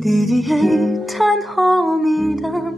دیدی هی تنها میدم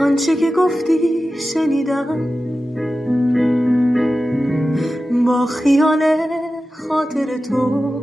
آنچه که گفتی شنیدم. با خیال خاطر تو.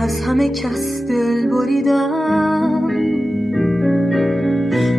از همه کس دل بریدم.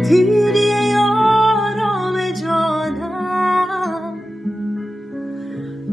دیدی آرام جانم.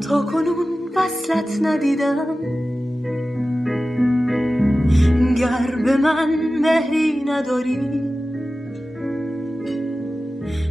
تا کنون وصلت ندیدم. گر به من مهری نداری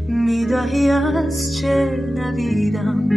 می‌دهی از چه نویدم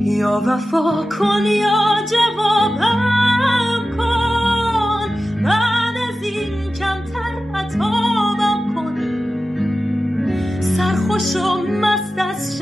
یا وفا کن یا جوابم کن. بعد از این کمتر و مست از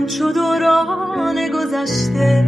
همچو دوران گذشته.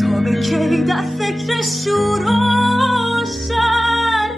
تا به کی در فکر شور و شر؟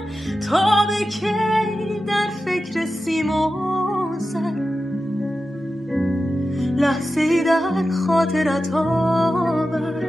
تا به کی در فکر سیم و سر؟ لحظه ای در خاطرت آور.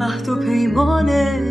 عهد و پیمان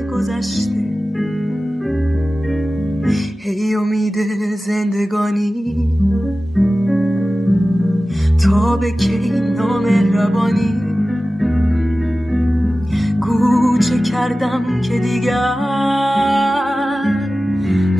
گذشته. هی امید زندگانی. تا به کی نامهربانی گو چه کردم که دیگر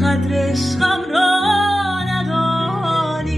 قدر عشقم را ندانی.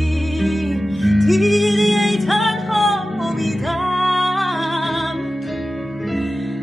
دیدی ای تنها امیدم.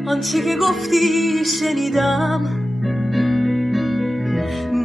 آنچه که گفتی شنیدم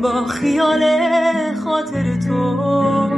با خیال خاطر تو.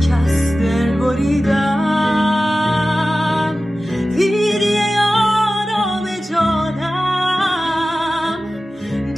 کس دل بریدم. ای آرام جانم.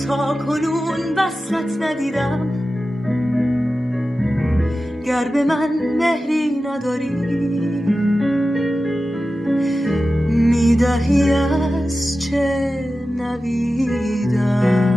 تا کنون وصلت ندیدم. گر به من مهری نداری می‌دهی از چه نویدم.